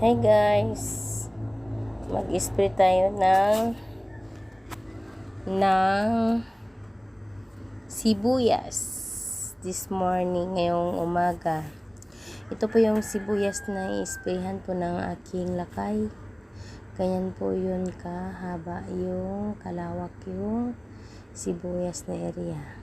Hey guys, mag-spray tayo ng ng sibuyas this morning, ngayong umaga. Ito po yung sibuyas na i-sprayhan po ng aking lakay. Ganyan po yun kahaba yung kalawak yung sibuyas na area.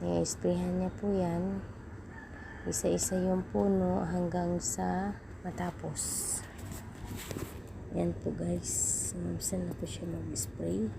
I-sprayhan niya po yan. Isa-isa yung puno hanggang sa matapos. Yan po guys. Umpisan na po siya mag-spray.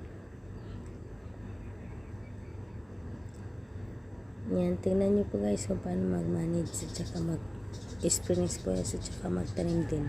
Yan, tingnan nyo po guys kung paano mag-manage at saka mag-spray ng sibuyas at saka magtanim din.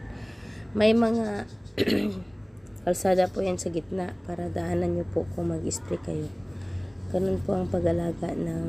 May mga kalsada po yan sa gitna para daanan nyo po kung mag-spray kayo. Ganun po ang pag-alaga ng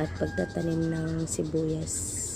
at pagtatanim ng sibuyas.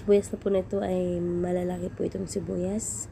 Sibuyas na po nito ay malalaki po itong sibuyas.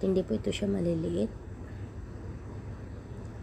Hindi po ito siya maliliit.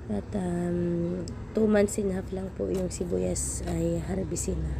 At um, 2 months and half lang po yung sibuyas ay harbisin na.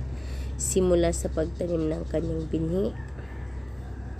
Simula sa pagtanim ng kanyang binhi.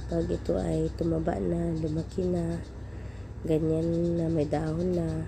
Pag ito ay tumaba na, lumaki na, ganyan na may dahon na,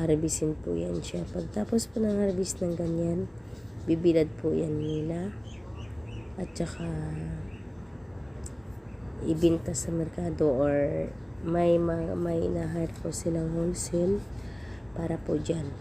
harbisin po yan siya. Pagtapos po ng harvest ng ganyan, bibilad po yan nila. At saka, ibinta sa merkado or may ma- may na-hire po silang wholesale para po dyan.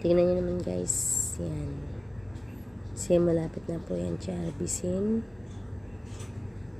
Tingnan nyo naman guys. Yan. Kasi malapit na po yan siya harbisin.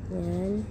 Yan.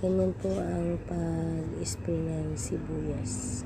Ganyan po ang pag-spray ng sibuyas.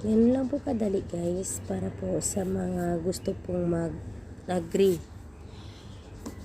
Ganun lang po kadali guys para po sa mga gusto pong mag-agree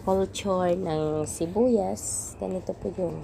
culture ng sibuyas. Ganito po yun.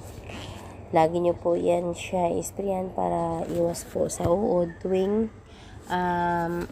Lagi nyo po yan siya isprayan para iwas po sa uod tuwing um,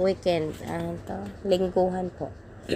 weekend. Ano to? Lingguhan po.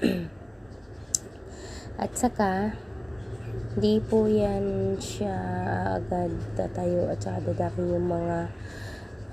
At saka, di po yan siya agad tatayo at saka dadaki yung mga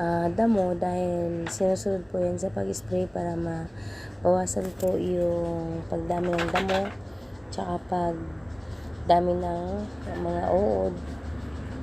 ah, damo dahil sinusunod po yan sa pag-spray para mabawasan po yung pagdami ng damo tsaka pag dami ng mga uod.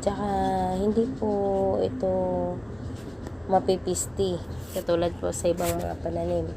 Tsaka hindi po ito mapipisti katulad po sa ibang mga pananim.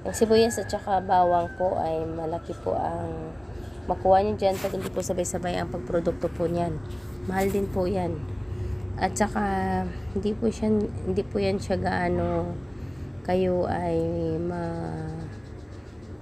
Ang sibuyas at saka bawang po ay malaki po ang makuha nyo dyan pag hindi po sabay-sabay ang pagprodukto po niyan. Mahal din po yan at saka hindi po siya hindi po yan siya gaano kayo ay ma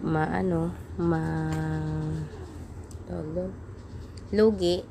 maano ma tawag doon? Lugi.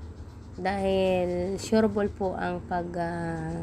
Dahil sureball po ang pag ah,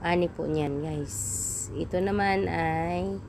ani po niyan guys. Ito naman ay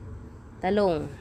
talong.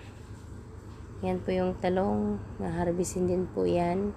Yan po yung talong. Naharbisin din po yan.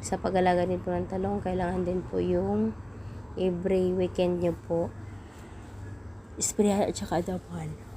Sa pag-alaga din po ng talong kailangan din po yung every weekend nyo po. Sprayan at saka dapuan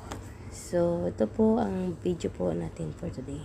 so ito po ang video po natin for today